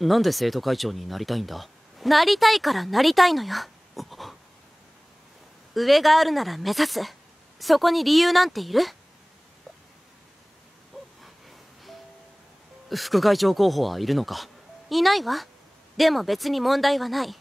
なんで生徒会長になりたいんだ？なりたいからなりたいのよ。上があるなら目指す。そこに理由なんている？副会長候補はいるのか？いないわ。でも別に問題はない。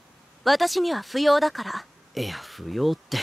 私には不要だから。いや不要って。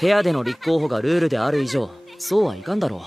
ペアでの立候補がルールである以上そうはいかんだろ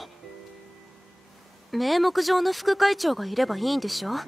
名目上の副会長がいればいいんでしょ？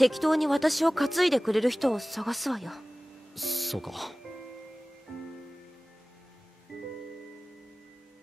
適当に私を担いでくれる人を探すわようそうか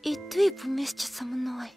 И ты бы вместе со мной.